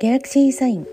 ギャラクシーサイン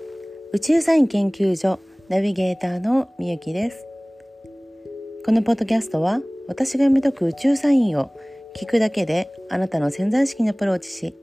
宇宙サイン研究所ナビゲーターのみゆきです。このポッドキャストは私が読み解く宇宙サインを聞くだけであなたの潜在意識にアプローチし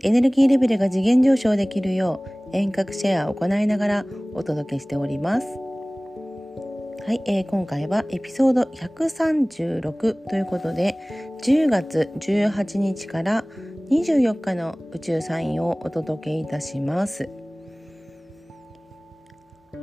エネルギーレベルが次元上昇できるよう遠隔シェアを行いながらお届けしております。はい、えー、今回はエピソード136ということで10月18日から24日の宇宙サインをお届けいたします。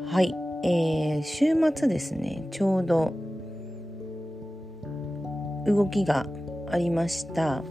はい、えー、週末ですね。ちょうど動きがありました、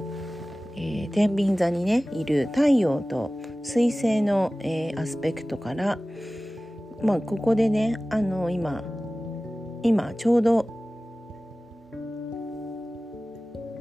えー、天秤座にねいる太陽と水星の、えー、アスペクトからまあここでねあの今今ちょうど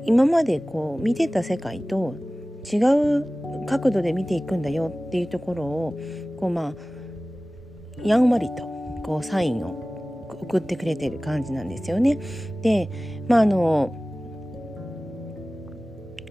今までこう見てた世界と違う角度で見ていくんだよっていうところをこうまあやんわりとこうサインを送ってくれてる感じなんですよね。でまああの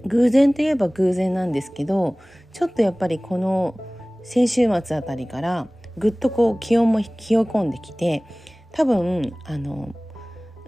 偶然といえば偶然なんですけどちょっとやっぱりこの先週末あたりからぐっとこう気温も冷え込んできて多分あの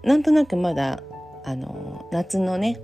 なんとなくまだあの夏のね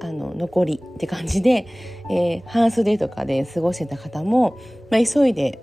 あの残りって感じで、えー、半袖とかで過ごしてた方も、まあ、急いで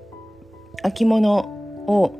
秋物を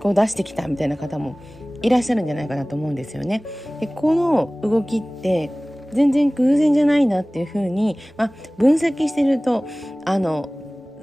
こう出してきたみたいな方もいらっしゃるんじゃないかなと思うんですよね。でこの動きって全然偶然じゃないなっていうふうに、まあ、分析してるとあの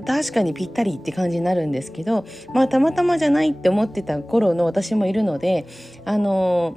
確かにぴったりって感じになるんですけど、まあ、たまたまじゃないって思ってた頃の私もいるのであの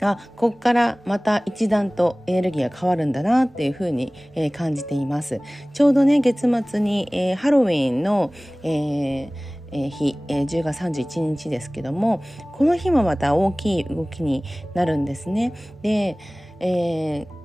あここからまた一段とエネルギーが変わるんだなっていうふうに、えー、感じています。ちょうどね月末に、えー、ハロウィンの、えーえ、日、え、10月31日ですけどもこの日もまた大きい動きになるんですね。で、えー、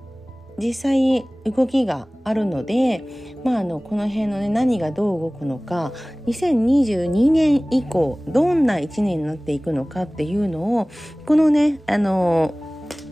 実際動きがあるので、まあ、あのこの辺のね何がどう動くのか2022年以降どんな1年になっていくのかっていうのをこのねあの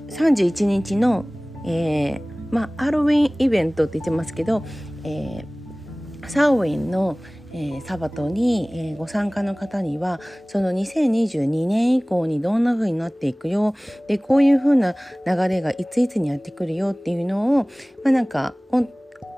31日の、えーまあ、ハロウィンイベントって言ってますけど、えー、サーウィンの、えー、サバトに、えー、ご参加の方にはその2022年以降にどんな風になっていくよ。でこういう風な流れがいついつにやってくるよっていうのを、まあ、なんか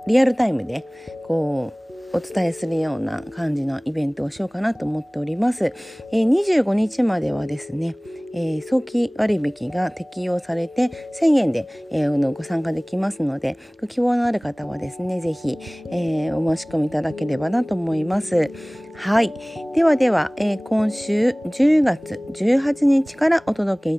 リアルタイムでこうお伝えするような感じのイベントをしようかなと思っております。えー、25日まではですね、えー、早期割引が適用されて1000円で、えー、ご参加できますのでご希望のある方はですね是非、えー、お申し込みいただければなと思います。はいではでは、えー、今週10月18日からお届けい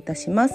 たします。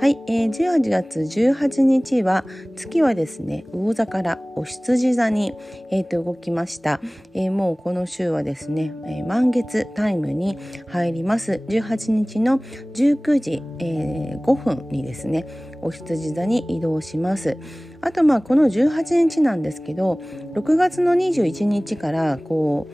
はい、えー、18月18日は月はですね魚座からお羊座に、えー、と動きました、えー、もうこの週はですね、えー、満月タイムに入ります。18日の19時、えー、5分にですねお羊座に移動します。あとまあこの18日なんですけど6月の21日からこ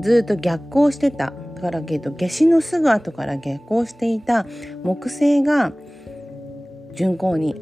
うずっと逆行してた。から、けど夏至のすぐ後から逆行していた木星が巡行に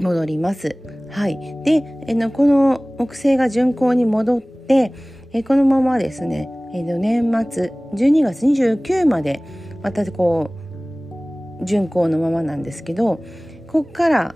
戻ります。はい、で、えのこの木星が巡行に戻ってえこのままですね、えの年末12月29までまたこう巡行のままなんですけどここから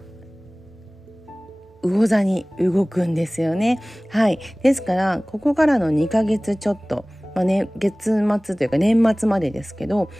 魚座に動くんですよね。はい、ですからここからの2ヶ月ちょっと、まあね、月末というか年末までですけど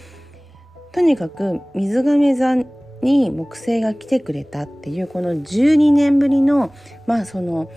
とにかく水亀座に木星が来てくれたっていうこの12年ぶりのまあその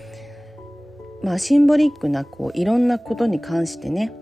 まあシンボリックなこういろんなことに関してね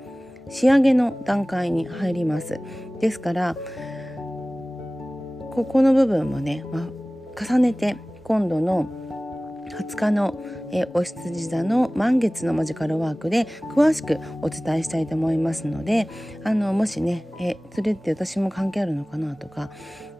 仕上げの段階に入ります。ですからここの部分もね、まあ、重ねて今度の20日の、えー、お羊座の満月のマジカルワークで詳しくお伝えしたいと思いますのであのもしね、えそれって私も関係あるのかなとか、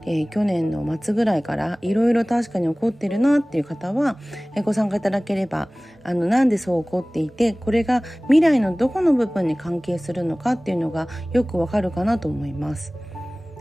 えー、去年の末ぐらいからいろいろ確かに起こってるなっていう方は、えー、ご参加いただければあのなんでそう起こっていてこれが未来のどこの部分に関係するのかっていうのがよくわかるかなと思います。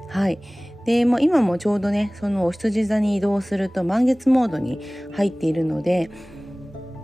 はいで、も今もちょうどねそのお羊座に移動すると満月モードに入っているので、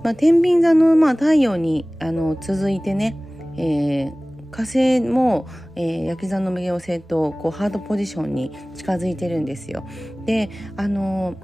まあ、天秤座のまあ太陽にあの続いてね、えー、火星も、えー、焼き算の無限星とこうハードポジションに近づいてるんですよ。であの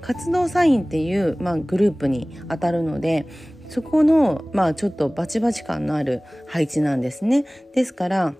活動サインっていう、まあ、グループに当たるのでそこの、まあ、ちょっとバチバチ感のある配置なんですね。ですから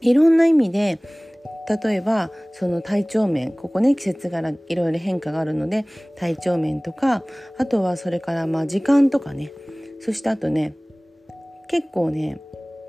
いろんな意味で例えばその体調面ここね季節柄いろいろ変化があるので体調面とかあとはそれからまあ時間とかねそしてあとね結構ね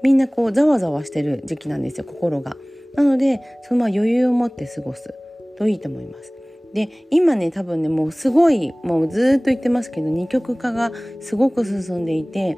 みんなこうざわざわしてる時期なんですよ心が。なのでそのま余裕を持って過ごすといいと思います。で今ね多分ねもうすごいもうずっと言ってますけど二極化がすごく進んでいて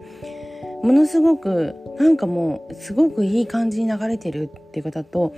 ものすごくなんかもうすごくいい感じに流れてるっていう方と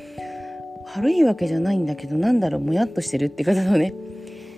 悪いわけじゃないんだけどなんだろうもやっとしてるって方とね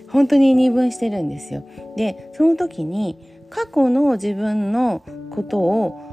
本当に二分してるんですよ。でその時に過去の自分のことを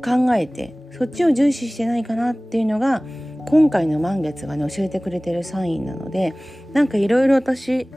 考えてそっちを重視してないかなっていうのが今回の満月がね教えてくれてるサインなのでなんかいろいろ私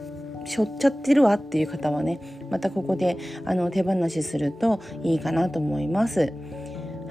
しょっちゃってるわっていう方はねまたここであの手放しするといいかなと思います。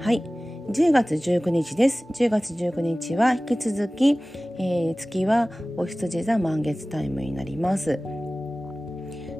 はい10月19日です。10月19日は引き続き、えー、月はお羊座満月タイムになります。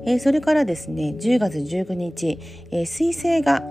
えー、それからですね、10月19日、えー、水星が、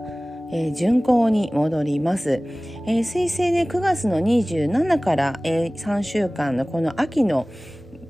えー、巡行に戻ります。えー、水星で9月の27から、えー、3週間のこの秋の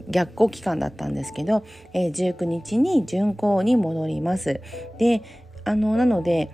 逆行期間だったんですけど、えー、19日に巡行に戻ります。で、あの、なので、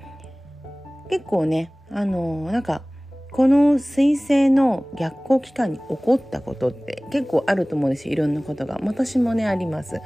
結構ね、あのなんかこの彗星の逆行期間に起こったことって結構あると思うんですよいろんなことが私もねあります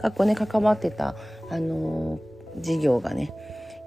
過去ね関わってたあの事業がね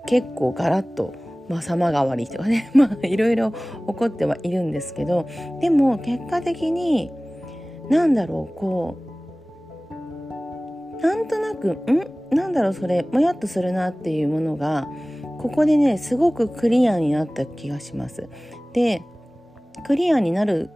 結構ガラッとまあ、様変わりとかね まあいろいろ起こってはいるんですけどでも結果的に何だろうこうなんとなくん？なんだろうそれもやっとするなっていうものがここでねすごくクリアになった気がします。でクリアになる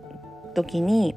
時に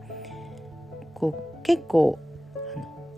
こう結構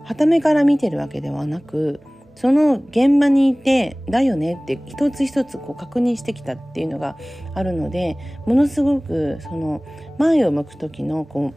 はためから見てるわけではなくその現場にいてだよねって一つ一つこう確認してきたっていうのがあるのでものすごくその前を向く時のこ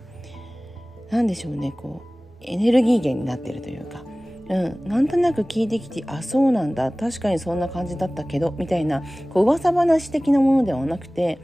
うなんでしょうねこうエネルギー源になってるというかうん、なんとなく聞いてきてあそうなんだ確かにそんな感じだったけどみたいなこう噂話的なものではなくて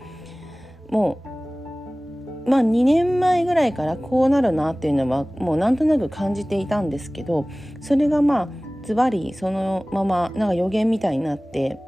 もうまあ2年前ぐらいからこうなるなっていうのはもうなんとなく感じていたんですけどそれがまあズバリそのままなんか予言みたいになって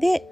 で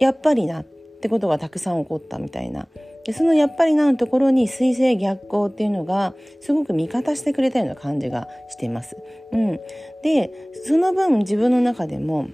やっぱりなってことがたくさん起こったみたいなでそのやっぱりなのところに水星逆行っていうのがすごく味方してくれたような感じがしています。うん、でその分自分の中でも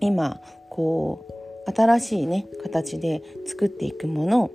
今こう新しいね形で作っていくもの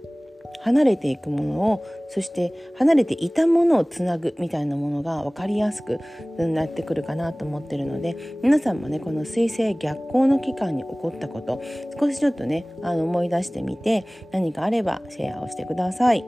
離れていくものをそして離れていたものをつなぐみたいなものが分かりやすくなってくるかなと思ってるので皆さんもねこの水星逆行の期間に起こったこと少しちょっとねあの思い出してみて何かあればシェアをしてください。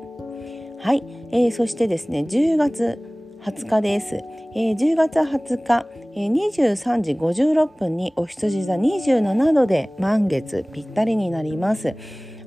はい、えー、そしてですね10月20日です。えー、10月20日、えー、23時56分にお羊座27度で満月ぴったりになります。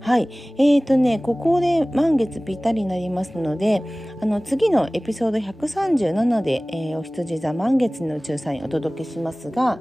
はい。えーとね、ここで満月ぴったりになりますので、あの、次のエピソード137で、えー、お羊座満月の宇宙サインお届けしますが、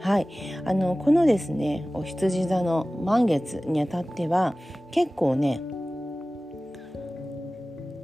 はい。あの、このですね、お羊座の満月にあたっては、結構ね、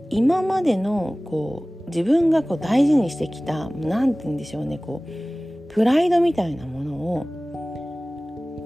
今までの、こう、自分がこう大事にしてきた、何て言うんでしょうね、こう、プライドみたいなものを、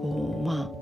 こう、まあ、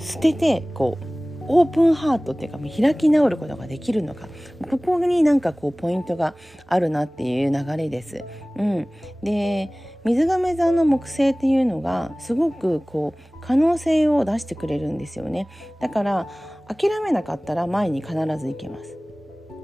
捨ててこうオープンハートっていうか開き直ることができるのかここになんかこうポイントがあるなっていう流れです。うん、で水亀座の木星っていうのがすごくこう可能性を出してくれるんですよね。だから諦めなかったら前に必ず行けます。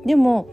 でも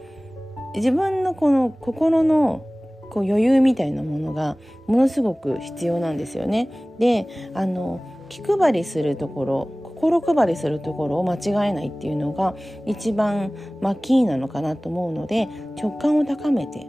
自分のこの心のこう余裕みたいなものがものすごく必要なんですよね。であの気配りするところ心配りするところを間違えないっていうのが一番、ま、キーなのかなと思うので直感を高めて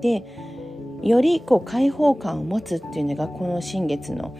でよりこう開放感を持つっていうのがこの新月の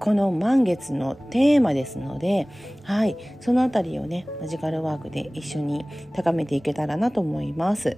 この満月のテーマですので、はい、そのあたりをねマジカルワークで一緒に高めていけたらなと思います。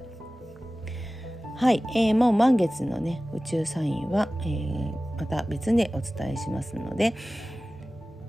はい、えー、もう満月のね宇宙サインは、えー、また別でお伝えしますので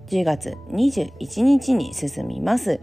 10月21日に進みます。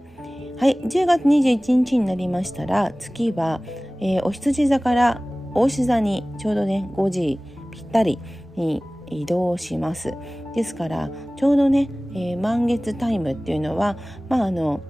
はい、10月21日になりましたら月は、えー、お羊座から大志座にちょうどね5時ぴったりに移動します。ですからちょうどね、えー、満月タイムっていうのはまああの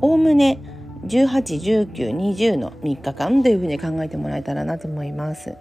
おおむね181920の3日間というふうに考えてもらえたらなと思います。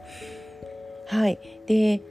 はい、で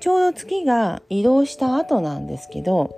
ちょうど月が移動した後なんですけど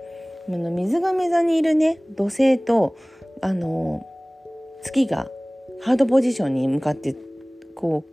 水亀座にいるね土星とあの月がハードポジションに向かってこ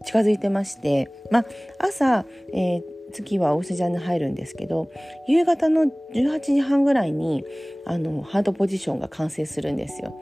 う近づいてましてまあ朝、えー、月はお牛座に入るんですけど夕方の18時半ぐらいにあのハードポジションが完成するんですよ。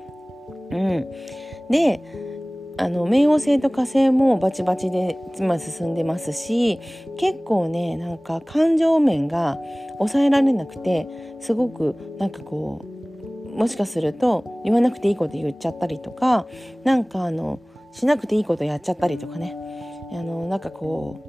うん、であの冥王星と火星もバチバチで今進んでますし結構ねなんか感情面が抑えられなくてすごくなんかこうもしかすると言わなくていいこと言っちゃったりとかなんかあのしなくていいことやっちゃったりとかね。あのなんかこ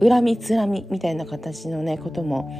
う恨みつらみみたいな形のねことも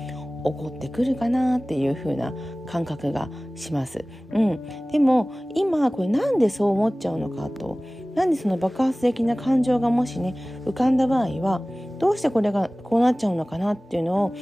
起こってくるかなっていう風な感覚がします。うん、でも今これなんでそう思っちゃうのかとなんでその爆発的な感情がもしね浮かんだ場合はどうしてこれがこうなっちゃうのかなっていうのを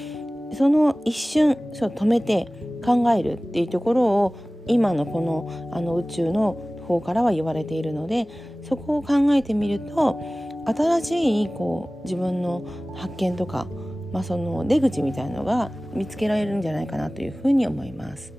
その一瞬そう止めて考えるっていうところを今のこのあの宇宙の方からは言われているのでそこを考えてみると新しいこう自分の発見とかまあ、その出口みたいのが見つけられるんじゃないかなというふうに思います。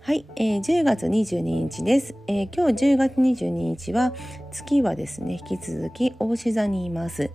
はい、えー、10月22日です、えー、今日10月22日は月はですね引き続き大志座にいます。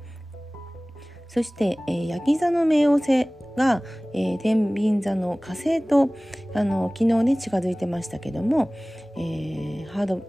そして、えー、焼き座の冥王星が、えー、天秤座の火星とあの昨日ね近づいてましたけども、えー、ハード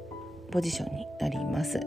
ポジションになります。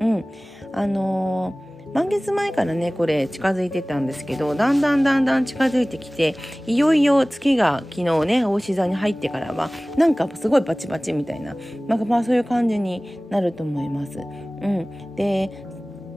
うん、あのー満月前からねこれ近づいてたんですけどだんだんだんだん近づいてきていよいよ月が昨日ね大志座に入ってからはなんかすごいバチバチみたいな、まあ、まあそういう感じになると思います。うん、で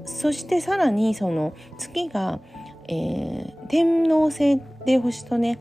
そしてさらにその月が、えー、天王星っていう星とね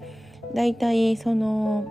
だいたいその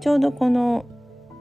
ちょうどこの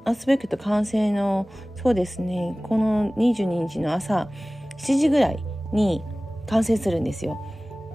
アスペクト完成のそうですねこの22日の朝7時ぐらいに完成するんですよ。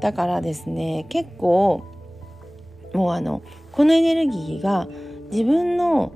だからですね結構もうあのこのエネルギーが自分の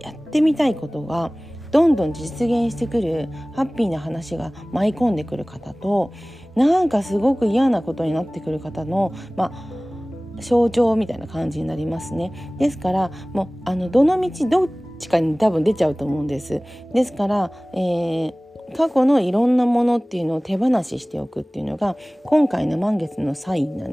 やってみたいことがどんどん実現してくるハッピーな話が舞い込んでくる方となんかすごく嫌なことになってくる方のまあ象徴みたいな感じになりますね。ですからもうあのどの道どっちかに多分出ちゃうと思うんです。ですから、えー、過去のいろんなものっていうのを手放ししておくっていうのが今回の満月のサインなん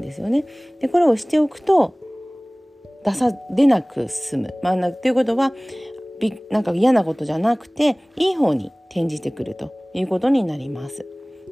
ですよね。でこれをしておくと出さ出なく済む。まあ、っていうことはなんか嫌なことじゃなくていい方に転じてくるということになります。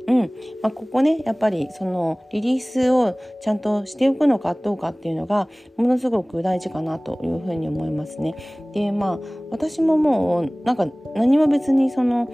うんまあ、ここねやっぱりそのリリースをちゃんとしておくのかどうかっていうのがものすごく大事かなというふうに思いますね。でまあ私ももうなんか何も別にその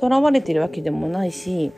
とらわれてるわけでもないし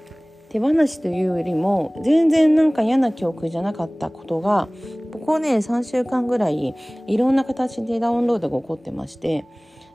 手放しというよりも全然なんか嫌な記憶じゃなかったことがここね3週間ぐらいいろんな形でダウンロードが起こってまして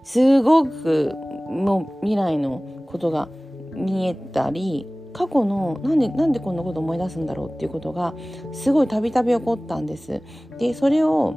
すごくもう未来のことが見えたり過去のなんでなんでこんなこと思い出すんだろうっていうことがすごいたびたび起こったんです。でそれを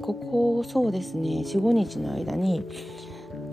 ここそうですね45日の間に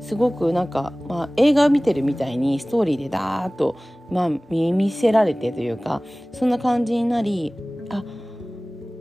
すごくなんか、まあ、映画を見てるみたいにストーリーでダーッと、まあ、見せられてというかそんな感じになりあ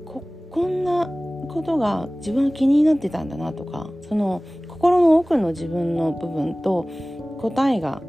ここんなことが自分は気になってたんだなとかその心の奥の自分の部分と答えが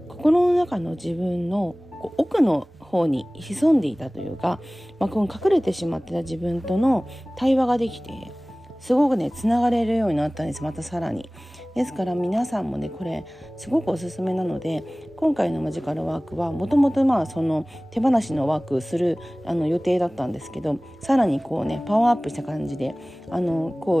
心の中の自分の奥の方に潜んでいたというか、まあ、この隠れてしまってた自分との対話ができてすごくねつながれるようになったんですまたさらに。ですから皆さんもねこれすごくおすすめなので今回のマジカルワークはもともとまあその手放しのワークするあの予定だったんですけどさらにこうねパワーアップした感じであのこ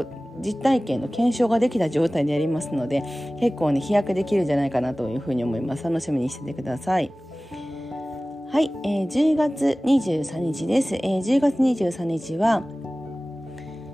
う実体験の検証ができた状態でやりますので結構ね飛躍できるんじゃないかなというふうに思います楽しみにしててください。はい、えー、10月23日です、えー、10月23日は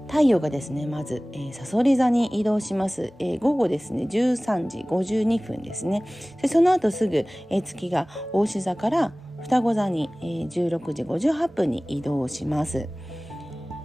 太陽がですねまず、えー、サソリ座に移動します、えー、午後ですね13時52分ですね。でその後すぐ、えー、月が大志座から双子座に、えー、16時58分に移動します。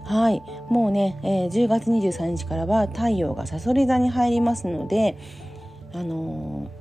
はいもうね、えー、10月23日からは太陽がサソリ座に入りますのであのー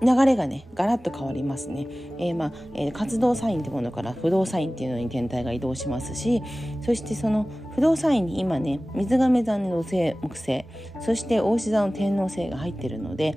流れがねガラッと変わりますね、えー、まあえー、活動サインってものから不動サインっていうのに天体が移動しますしそしてその不動サインに今ね水亀座の土星木星そして大志座の天王星が入ってるので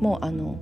もうあの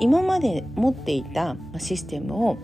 今まで持っていたシステムを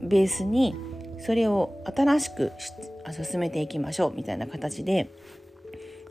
ベースにそれを新しく進めていきましょうみたいな形で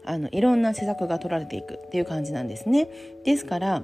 あのいろんな施策が取られていくっていう感じなんですね。ですから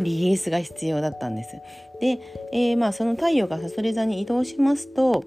リリースが必要だったんです。で、えー、まあその太陽がさそり座に移動しますと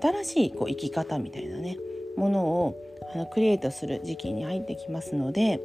新しいこう生き方みたいなねものをあのクリエイトする時期に入ってきますので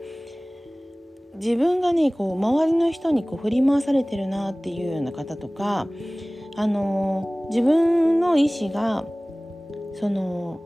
自分がねこう周りの人にこう振り回されてるなっていうような方とか、あの自分の意思がその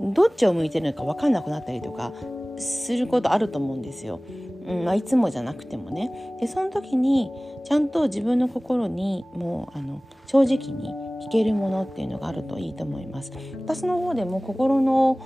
どっちを向いてるのか分かんなくなったりとかすることあると思うんですよ。うんまあ、いつもじゃなくてもねでその時にちゃんと自分の心にもうあの正直に聞けるものっていうのがあるといいと思います私の方でも心の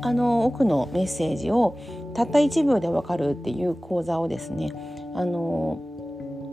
あの奥のメッセージをたった1秒でわかるっていう講座をですねあの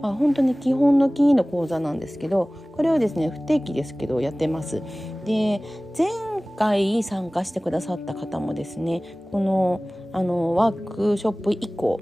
まあ、本当に基本のキーの講座なんですけどこれをですね不定期ですけどやってます。で前回参加してくださった方もですねこのあのワークショップ以降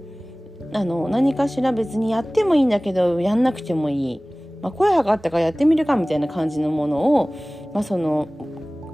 あの何かしら別にやってもいいんだけどやんなくてもいい、まあ、声測ったからやってみるかみたいな感じのものを、まあ、その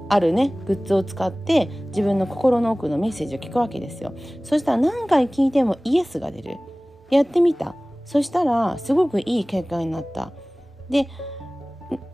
あるねグッズを使って自分の心の奥のメッセージを聞くわけですよ。そしたら何回聞いてもイエスが出る。やってみた。そしたらすごくいい結果になった。で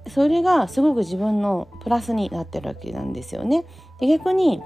それがすごく自分のプラスになってるわけなんですよね。で逆に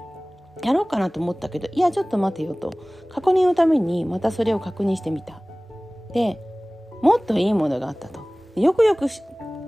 やろうかなと思ったけどいやちょっと待てよと確認のためにまたそれを確認してみた。でもっといいものがあったと。よくよく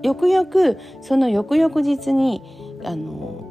よくよくその翌々日にあの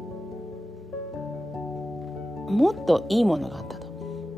もっといいものがあったと。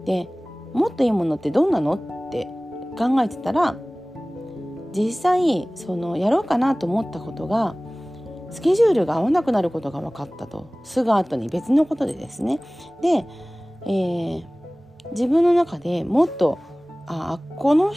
でもっといいものってどんなの？って考えてたら実際そのやろうかなと思ったことがスケジュールが合わなくなることが分かったと。すぐ後に別のことでですね。で、えー、自分の中でもっとあこの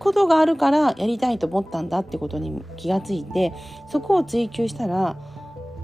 ことがあるからやりたいと思ったんだってことに気がついてそこを追求したら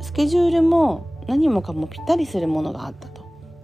スケジュールも何もかもぴったりするものがあったと。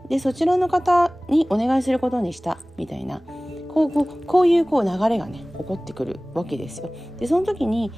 でそちらの方にお願いすることにしたみたいな。こうこうこういうこう流れがね起こってくるわけですよ。でその時に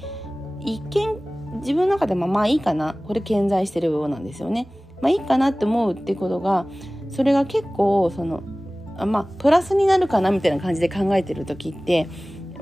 一見自分の中でもまあいいかなこれ健在してる部分なんですよね。まあいいかなって思うってことがそれが結構そのまあプラスになるかなみたいな感じで考えてる時って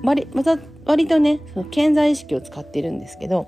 割また割とねその健在意識を使ってるんですけど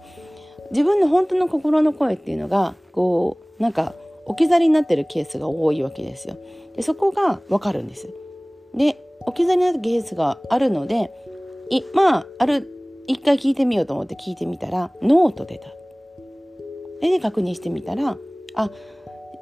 自分の本当の心の声っていうのがこうなんか置き去りになってるケースが多いわけですよ。でそこがわかるんです。で置き去りになったケースがあるのでいまあある一回聞いてみようと思って聞いてみたらノーと出た。で確認してみたらあ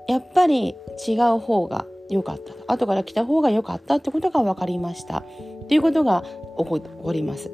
やっぱり違う方が良かった後から来た方が良かったってことが分かりましたということが起こります。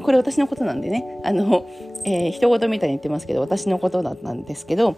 これ私のことなんでねあの、えー、人事みたいに言ってますけど私のことだったんですけど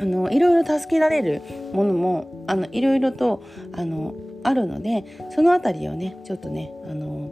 あのいろいろ助けられるものもあのいろいろとあのあるのでその辺りをねちょっとねあの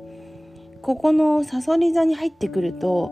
ここのさそり座に入ってくると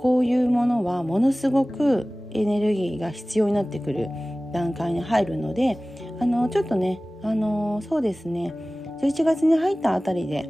こういうものはものすごくエネルギーが必要になってくる段階に入るのであのちょっとねあのそうですね11月に入ったあたりで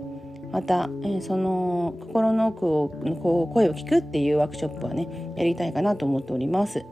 また、え、その心の奥をこう声を聞くっていうワークショップはねやりたいかなと思っております。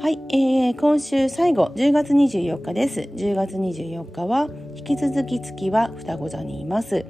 はい、えー、今週最後10月24日です。10月24日は引き続き月は双子座にいます。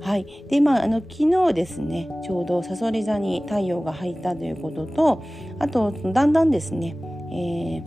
はい、でまああの昨日ですねちょうどさそり座に太陽が入ったということとあとだんだんですね、え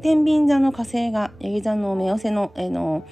ー、天秤座の火星がヤギ座の目寄せの,、えー、の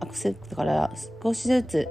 アクセスから少しずつ。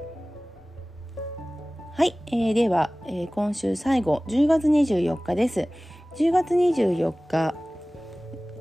はい、えー、では、えー、今週最後10月24日です。10月24日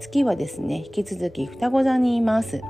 月はですね引き続き双子座にいます。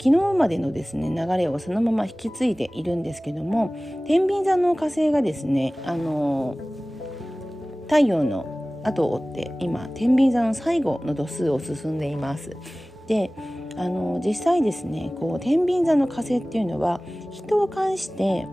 昨日までのですね流れをそのまま引き継いでいるんですけども天秤座の火星がですねあの太陽の後を追って今天秤座の最後の度数を進んでいます。であの実際ですねこう天秤座の火星っていうのは人を介して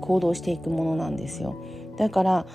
行動していくものなんですよ。だから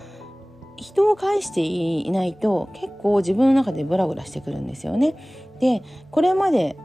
人を介していないと結構自分の中でブラブラしてくるんですよね。でこれまで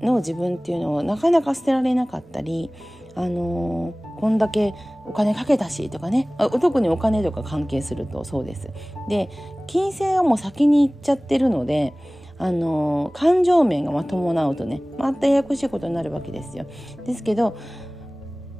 の自分っていうのをなかなか捨てられなかったり、あのー、こんだけお金かけたしとかね特にお金とか関係するとそうです。で金星はもう先に行っちゃってるのであのー、感情面が伴うとねまたややこしいことになるわけですよ。ですけど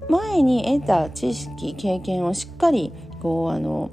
前に得た知識経験をしっかりこうあの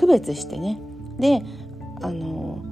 区別してね。であの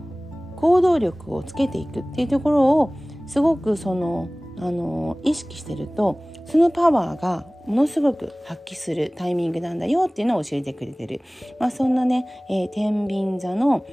行動力をつけていくっていうところをすごくそのあの意識してるとそのパワーがものすごく発揮するタイミングなんだよっていうのを教えてくれてる、まあ、そんなね、えー、天秤座の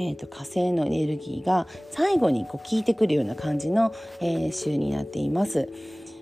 えーと、火星のエネルギーが最後にこう効いてくるような感じの、えー、週になっています。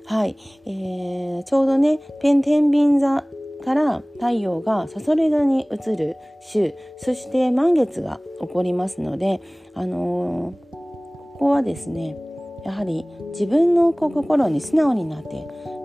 はい、えー、ちょうどねペン天秤座から太陽がさそり座に移る週そして満月が起こりますので、あのー、ここはですねやはり自分の心に素直になって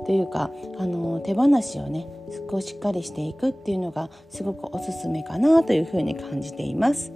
というか、あのー、手放しをね少ししっかりしていくっていうのがすごくおすすめかなというふうに感じています。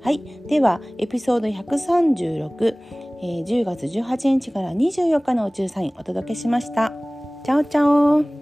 はい、ではエピソード136、えー、10月18日から24日の宇宙サインお届けしました。チャオチャオ